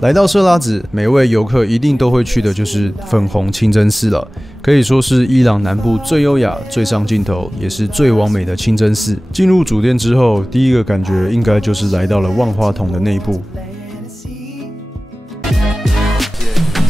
来到色拉子，每位游客一定都会去的就是粉红清真寺了，可以说是伊朗南部最优雅、最上镜头，也是最完美的清真寺。进入主殿之后，第一个感觉应该就是来到了万花筒的内部。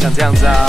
像这样子啊。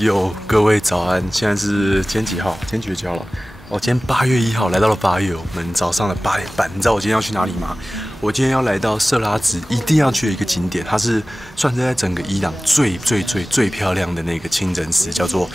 有各位早安，现在是今天几号？今天几月几号了？哦，今天八月一号，来到了八月，我们早上的八点半。你知道我今天要去哪里吗？我今天要来到色拉子，一定要去的一个景点，它是算是在整个伊朗最最最最漂亮的那个清真寺，叫做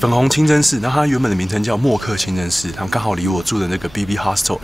粉红清真寺。那它原本的名称叫默克清真寺，它刚好离我住的那个 BB Hostel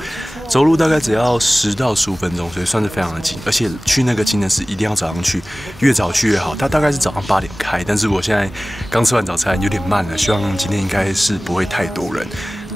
走路大概只要十到十五分钟，所以算是非常的近。而且去那个清真寺一定要早上去，越早去越好。它大概是早上八点开，但是我现在刚吃完早餐，有点慢了，希望今天应该是不会太多人。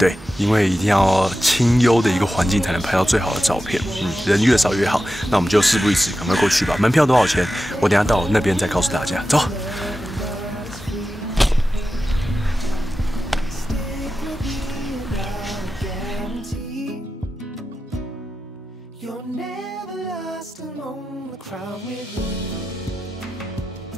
对，因为一定要清幽的一个环境才能拍到最好的照片。嗯，人越少越好。那我们就事不宜迟，赶快过去吧。门票多少钱？我等下到那边再告诉大家。走。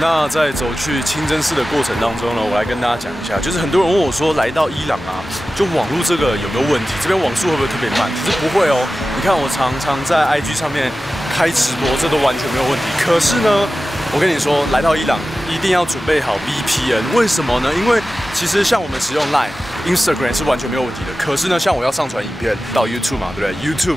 那在走去清真寺的过程当中呢，我来跟大家讲一下，就是很多人问我说，来到伊朗啊，就网络这个有没有问题？这边网速会不会特别慢？其实不会哦。你看我常常在 IG 上面开直播，这都完全没有问题。可是呢，我跟你说，来到伊朗一定要准备好 VPN。为什么呢？因为其实像我们使用 Line。Instagram 是完全没有问题的，可是呢，像我要上传影片到 YouTube 嘛，对不对？YouTube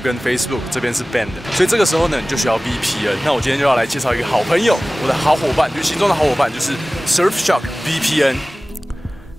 跟 Facebook 这边是 banned，所以这个时候呢，你就需要 VPN。那我今天就要来介绍一个好朋友，我的好伙伴，旅行中的好伙伴，就是 Surfshark VPN。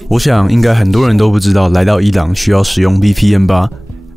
我想应该很多人都不知道，来到伊朗需要使用 VPN 吧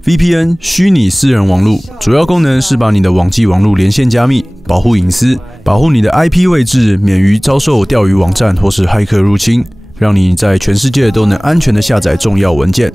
？VPN 虚拟私人网络，主要功能是把你的网际网络连线加密，保护隐私，保护你的 IP 位置免于遭受钓鱼网站或是骇客入侵。让你在全世界都能安全的下载重要文件，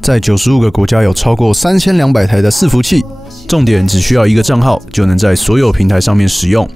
在九十五个国家有超过三千两百台的伺服器，重点只需要一个账号就能在所有平台上面使用。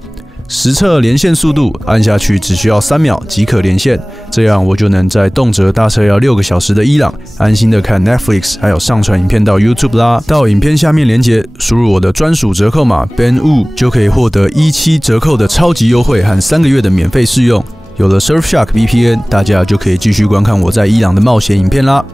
实测连线速度，按下去只需要三秒即可连线，这样我就能在动辄搭车要六个小时的伊朗，安心的看 Netflix，还有上传影片到 YouTube 啦。到影片下面连接，输入我的专属折扣码 Ben Wu，就可以获得一七折扣的超级优惠和三个月的免费试用。有了 Surfshark VPN，大家就可以继续观看我在伊朗的冒险影片啦。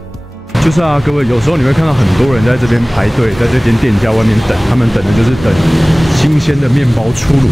就是啊，各位，有时候你会看到很多人在这边排队，在这间店家外面等，他们等的就是等新鲜的面包出炉。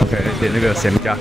OK，点那个 Sam Jack。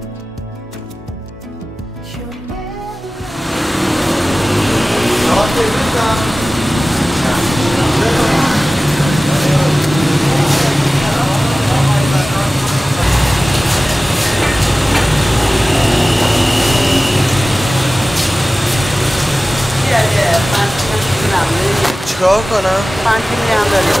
可可能？半斤两的六十。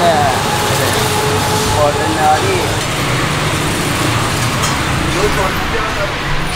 嗯，我在哪里？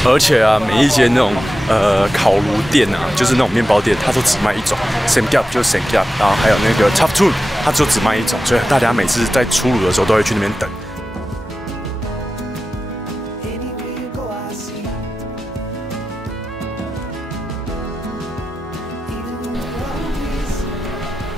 而且啊，每一间那种呃烤炉店啊，就是那种面包店，它都只卖一种。Same gap 就 same gap，然后还有那个 Top Two，它就只卖一种，所以大家每次在出炉的时候都会去那边等。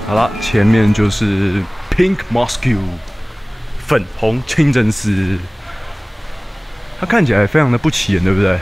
好了，前面就是 Pink Mosque，粉红清真寺。它看起来非常的不起眼，对不对？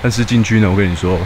但是进去呢，我跟你说，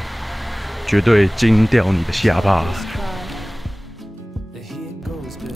绝对惊掉你的下巴。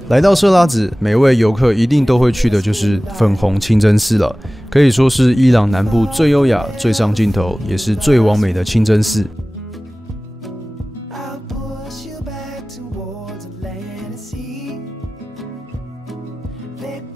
来到色拉子，每位游客一定都会去的就是粉红清真寺了，可以说是伊朗南部最优雅、最上镜头，也是最完美的清真寺。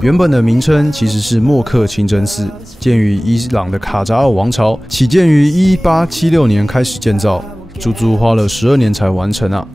原本的名称其实是默克清真寺，建于伊朗的卡扎尔王朝，起建于一八七六年，开始建造，足足花了十二年才完成啊。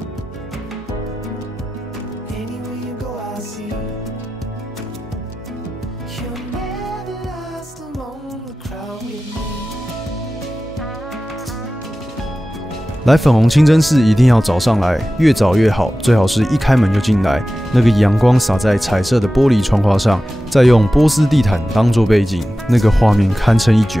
来粉红清真寺一定要早上来，越早越好，最好是一开门就进来，那个阳光洒在彩色的玻璃窗花上，再用波斯地毯当做背景，那个画面堪称一绝。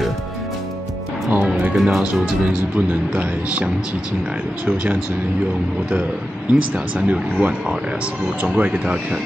好，我来跟大家说，这边是不能带相机进来的，所以我现在只能用我的 Insta 三六零 One RS，我转过来给大家看，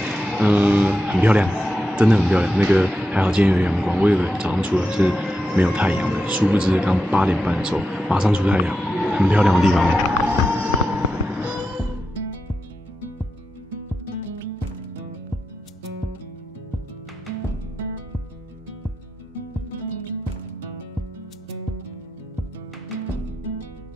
嗯，很漂亮，真的很漂亮。那个还好今天有阳光，我以为早上出来是没有太阳的，殊不知刚八点半的时候马上出太阳。很漂亮的地方。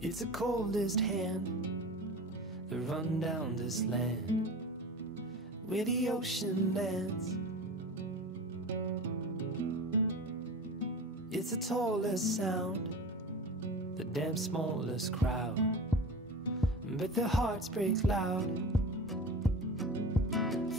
It's the coldest hand that run down this land where the ocean lands. It's the tallest sound the damn smallest crowd. But their hearts break loud.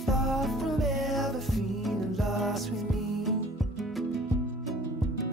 Far from ever feeling lost with me.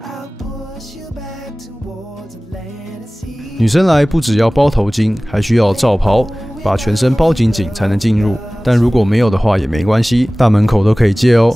I'll push you back towards the land and sea. 女生来不只要包头巾，还需要罩袍，把全身包紧紧才能进入。但如果没有的话也没关系，大门口都可以借哦。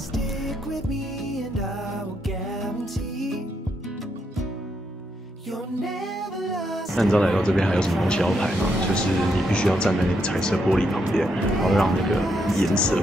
那你知道来到这边还有什么东西要拍吗？就是你必须要站在那个彩色玻璃旁边，然后让那个颜色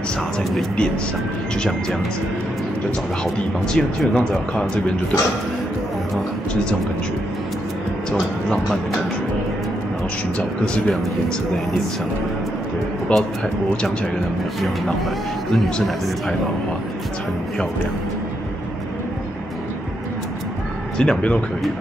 洒在你的脸上，就像这样子，就找个好地方。基本基本上只要靠到这边就对了，然后就是这种感觉，这种浪漫的感觉，然后寻找各式各样的颜色在你脸上。对，我不知道拍我讲起来可能没有没有很浪漫，可是女生来这边拍照的话很漂亮。其实两边都可以。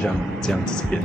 像这样子变。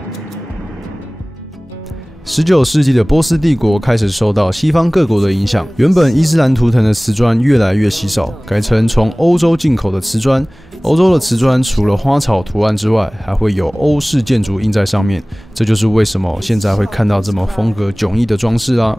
十九世纪的波斯帝国开始受到西方各国的影响，原本伊斯兰图腾的瓷砖越来越稀少，改成从欧洲进口的瓷砖。欧洲的瓷砖除了花草图案之外，还会有欧式建筑印在上面，这就是为什么现在会看到这么风格迥异的装饰啦。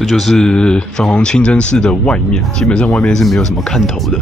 这就是粉红清真寺的外面，基本上外面是没有什么看头的，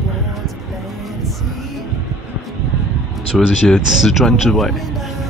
除了这些瓷砖之外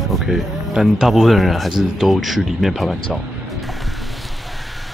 ，OK，但大部分的人还是都去里面拍拍照。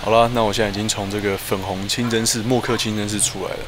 好了，那我现在已经从这个粉红清真寺、默克清真寺出来了。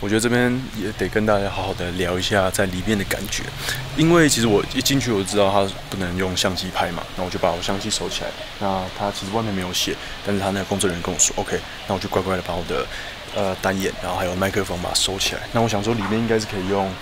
我觉得这边也得跟大家好好的聊一下在里面的感觉，因为其实我一进去我就知道它不能用相机拍嘛，那我就把我相机收起来。那它其实外面没有写，但是他那个工作人员跟我说，OK，那我就乖乖的把我的呃单眼，然后还有麦克风把它收起来。那我想说里面应该是可以用。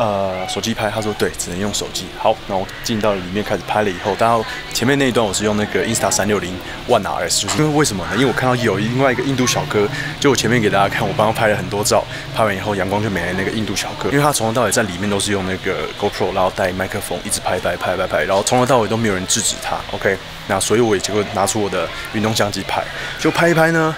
呃，手机拍，他说对，只能用手机。好，那我进到里面开始拍了以后，当然前面那一段我是用那个 Insta 三六零 One RS，就是因为为什么呢？因为我看到有另外一个印度小哥，就我前面给大家看，我帮他拍了很多照，拍完以后阳光就没了。那个印度小哥，因为他从头到尾在里面都是用那个 GoPro，然后带麦克风一直拍拍拍拍拍，然后从头到尾都没有人制止他。OK，那所以我也结果拿出我的运动相机拍，就拍一拍呢。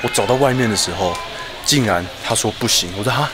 我走到外面的时候，竟然他说不行，我说哈。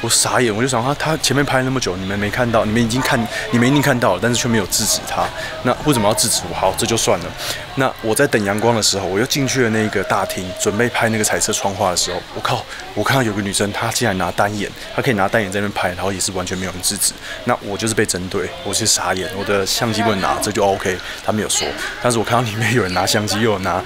我傻眼，我就想他，他前面拍那么久，你们没看到，你们已经看，你们一定看到了，但是却没有制止他。那为什么要制止我？好，这就算了。那我在等阳光的时候，我又进去了那个大厅，准备拍那个彩色窗花的时候，我靠，我看到有个女生，她竟然拿单眼，她可以拿单眼在那边拍，然后也是完全没有人制止。那我就是被针对，我是傻眼，我的相机不能拿，这就 OK。他没有说，但是我看到里面有人拿相机，又有拿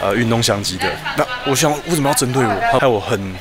呃运动相机的。那我想，为什么要针对我？害我很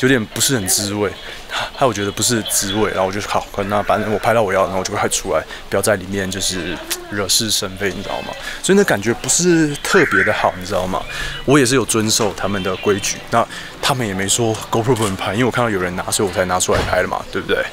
有点不是很滋味。害我觉得不是滋味，然后我就好，那反正我拍到我要，然后我就快出来，不要在里面就是惹是生非，你知道吗？所以那感觉不是特别的好，你知道吗？我也是有遵守他们的规矩，那他们也没说 GoPro 不能拍，因为我看到有人拿，所以我才拿出来拍了嘛，对不对？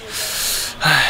唉，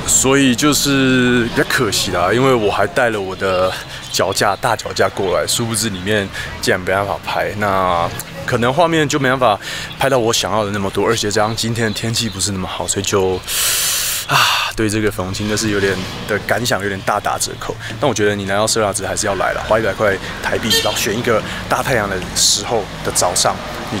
所以就是比较可惜啦，因为我还带了我的脚架大脚架过来，殊不知里面竟然没办法拍，那。可能画面就没办法拍到我想要的那么多，而且这样今天的天气不是那么好，所以就 啊，对这个粉红青的是有点的感想有点大打折扣。但我觉得你来到色拉子还是要来了，花一百块台币，然后选一个大太阳的时候的早上，你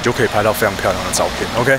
就可以拍到非常漂亮的照片。OK，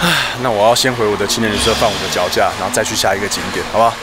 啊，那我要先回我的青年旅社放我的脚架，然后再去下一个景点，好吧？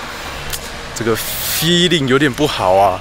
这个 feeling 有点不好啊。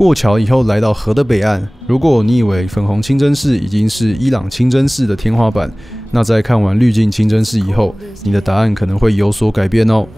过桥以后来到河的北岸，如果你以为粉红清真寺已经是伊朗清真寺的天花板，那在看完滤镜清真寺以后，你的答案可能会有所改变哦。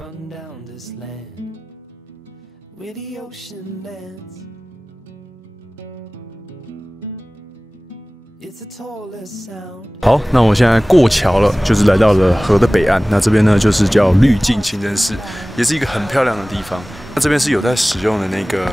好，那我现在过桥了，就是来到了河的北岸。那这边呢，就是叫滤镜清真寺，也是一个很漂亮的地方。那这边是有在使用的那个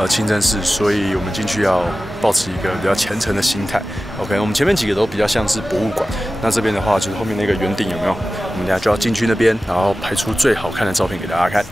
呃清真寺，所以我们进去要保持一个比较虔诚的心态。OK，我们前面几个都比较像是博物馆，那这边的话就是后面那个圆顶有没有？我们等下就要进去那边，然后拍出最好看的照片给大家看。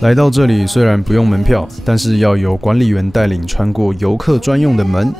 来到这里虽然不用门票，但是要由管理员带领穿过游客专用的门。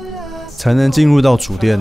才能进入到主殿。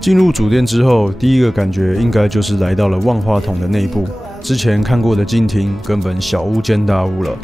进入主殿之后，第一个感觉应该就是来到了万花筒的内部。之前看过的镜厅根本小巫见大巫了。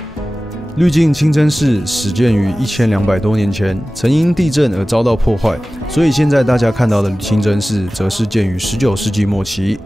滤镜清真寺始建于一千两百多年前，曾因地震而遭到破坏，所以现在大家看到的清真寺则是建于十九世纪末期。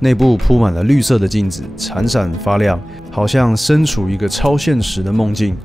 内部铺满了绿色的镜子，闪闪发亮，好像身处一个超现实的梦境。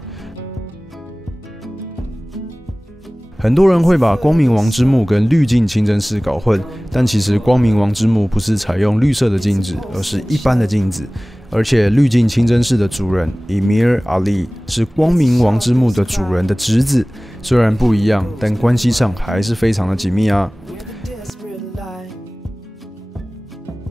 很多人会把光明王之墓跟滤镜清真寺搞混，但其实光明王之墓不是采用绿色的镜子，而是一般的镜子。而且滤镜清真寺的主人 Emir Ali 是光明王之墓的主人的侄子，虽然不一样，但关系上还是非常的紧密啊。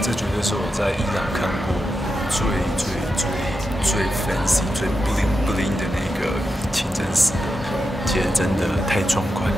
这绝对是我在伊朗看过最最最最 fancy、最 bling 清真寺了，其实真的太壮观了。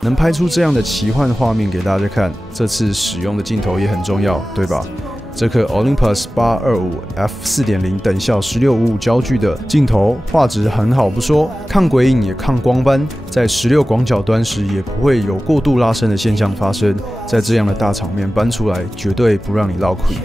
能拍出这样的奇幻画面给大家看，这次使用的镜头也很重要，对吧？这颗 Olympus 八二五 f 四点零等效十六五五焦距的镜头，画质很好不说，抗鬼影也抗光斑，在十六广角端时也不会有过度拉伸的现象发生，在这样的大场面搬出来，绝对不让你落亏。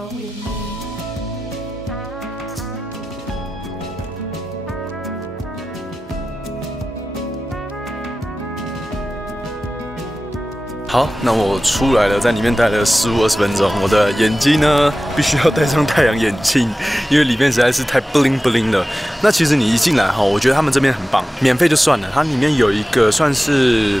好，那我出来了，在里面待了十五二十分钟。我的眼睛呢，必须要戴上太阳眼镜，因为里面实在是太 bling bling 了。那其实你一进来哈，我觉得他们这边很棒，免费就算了。它里面有一个算是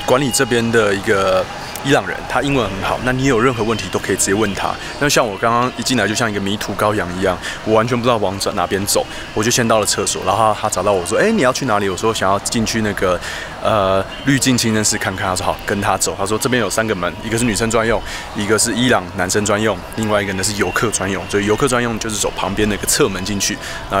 管理这边的一个。伊朗人，他英文很好，那你有任何问题都可以直接问他。那像我刚刚一进来，就像一个迷途羔羊一样，我完全不知道往哪边走，我就先到了厕所，然后他找到我说：“哎，你要去哪里？”我说：“想要进去那个呃滤镜清真室看看。”他说：“好，跟他走。”他说：“这边有三个门，一个是女生专用，一个是伊朗男生专用，另外一个呢是游客专用。所以游客专用就是走旁边那个侧门进去，然后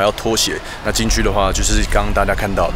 要脱鞋。那进去的话，就是刚刚大家看到的。”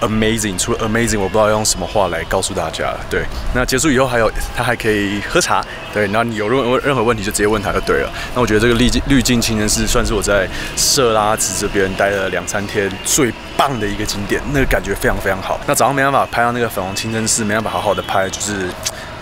Amazing，除了 Amazing，我不知道用什么话来告诉大家。对，那结束以后还有，他还可以喝茶。对，那你有任何任何问题就直接问他就对了。那我觉得这个滤镜滤镜清真寺算是我在色拉子这边待了两三天最棒的一个景点，那个感觉非常非常好。那早上没办法拍到那个粉红清真寺，没办法好好的拍，就是。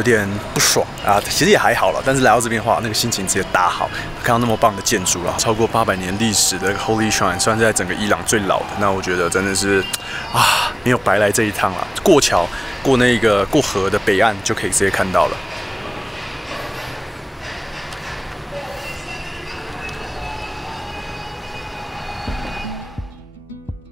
有点不爽啊，其实也还好了。但是来到这边的话，那个心情直接大好，看到那么棒的建筑了，超过八百年历史的 Holy Shrine，算是在整个伊朗最老的。那我觉得真的是啊，没有白来这一趟了。过桥，过那个过河的北岸，就可以直接看到了。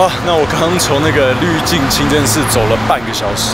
啊，那我刚刚从那个滤镜清真寺走了半个小时，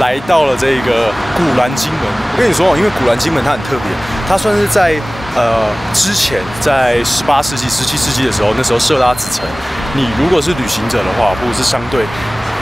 来到了这个古兰经门。我跟你说哦因为古兰经门它很特别，它算是在呃之前在十八世纪、十七世纪的时候，那时候设拉子城，你如果是旅行者的话，或者是相对，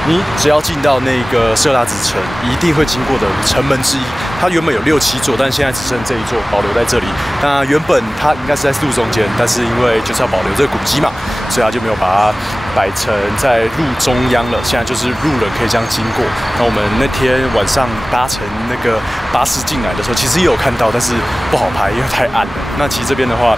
你只要进到那个设拉子城，一定会经过的城门之一。它原本有六七座，但现在只剩这一座保留在这里。那原本它应该是在路中间，但是因为就是要保留这个古迹嘛，所以它就没有把它摆成在路中央了。现在就是路人可以这样经过。那我们那天晚上搭乘那个巴士进来的时候，其实也有看到，但是不好拍，因为太暗了。那其实这边的话，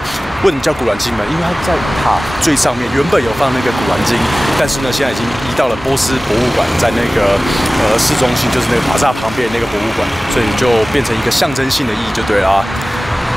为什么叫古兰经门？因为它在塔最上面，原本有放那个古兰经，但是呢，现在已经移到了波斯博物馆，在那个呃市中心，就是那个塔萨旁边那个博物馆，所以就变成一个象征性的意义，就对了啊！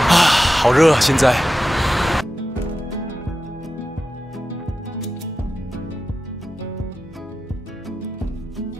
啊，好热啊，现在。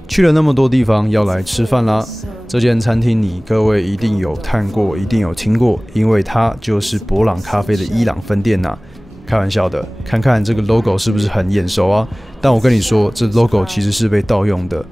去了那么多地方，要来吃饭啦。这间餐厅你各位一定有看过，一定有听过，因为它就是博朗咖啡的伊朗分店呐。开玩笑的，看看这个 logo 是不是很眼熟啊？但我跟你说，这 logo 其实是被盗用的。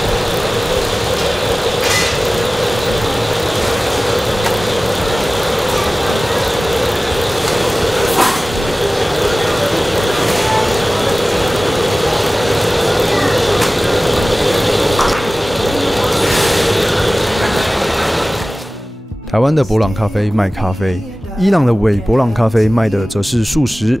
台湾的博朗咖啡卖咖啡，伊朗的伪博朗咖啡卖的则是素食，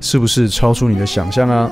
是不是超出你的想象啊？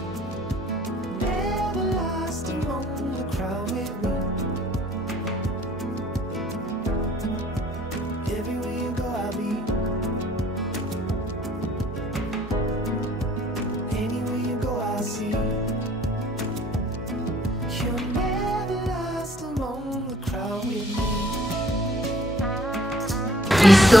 好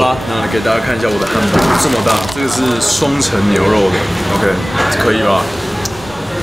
啦，那给大家看一下我的汉堡，这么大，这个是双层牛肉的，OK，可以吧？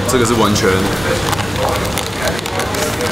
这个是完全，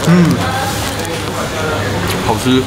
嗯，好吃。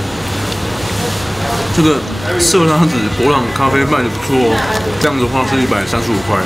这个色拉子博朗咖啡卖的不错哦，这样子的话是一百三十五块，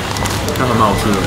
那还蛮好吃的，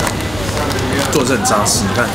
做的是很扎实，你看。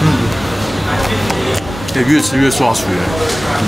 嗯，也越吃越刷水，嗯，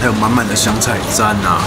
还有满满的香菜，赞呐！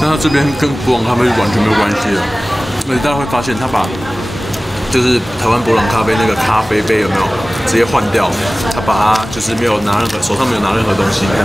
但它这边跟博朗咖啡完全没有关系了，而且大家会发现，他把就是台湾博朗咖啡那个咖啡杯有没有？直接换掉，他把它就是没有拿任何手上没有拿任何东西，你看。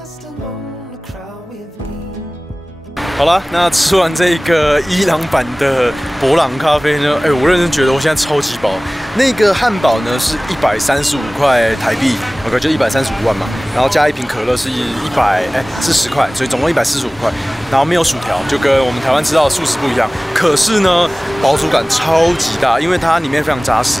好了，那吃完这个伊朗版的博朗咖啡呢？哎，我认真觉得我现在超级饱。那个汉堡呢是一百三十五块台币，OK，就一百三十五万嘛。然后加一瓶可乐是一百哎四十块，所以总共一百四十五块。然后没有薯条，就跟我们台湾吃到的素食不一样。可是呢，饱足感超级大，因为它里面非常扎实，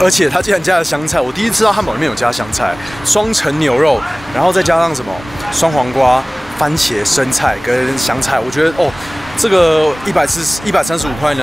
而且它竟然加了香菜。我第一次吃到汉堡里面有加香菜，双层牛肉，然后再加上什么双黄瓜。番茄、生菜跟香菜，我觉得哦，这个一百四一百三十五块呢，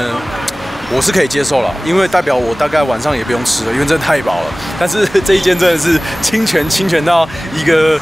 我是可以接受了，因为代表我大概晚上也不用吃了，因为真的太饱了。但是这一间真的是侵权，侵权到一个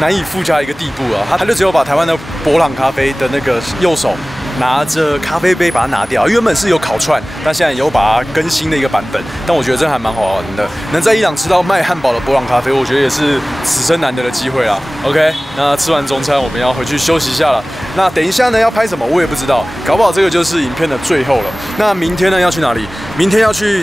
难以附加一个地步了。他他就只有把台湾的博朗咖啡的那个右手。拿着咖啡杯把它拿掉，原本是有烤串，但现在有把它更新的一个版本。但我觉得这还蛮好玩的，能在伊朗吃到卖汉堡的博朗咖啡，我觉得也是此生难得的机会啦。OK，那吃完中餐我们要回去休息一下了。那等一下呢要拍什么我也不知道，搞不好这个就是影片的最后了。那明天呢要去哪里？明天要去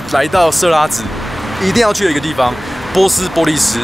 来到色拉子，一定要去的一个地方——波斯波利斯。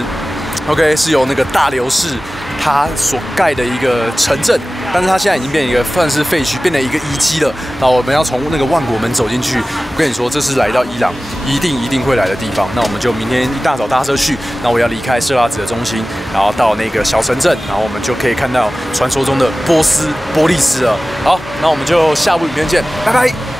OK，是由那个大流士。它所盖的一个城镇，但是它现在已经变一个算是废墟，变成一个遗迹了。那我们要从那个万国门走进去。我跟你说，这是来到伊朗一定一定会来的地方。那我们就明天一大早搭车去。那我要离开色拉子的中心，然后到那个小城镇，然后我们就可以看到传说中的波斯波利斯了。好，那我们就下部影片见，拜拜。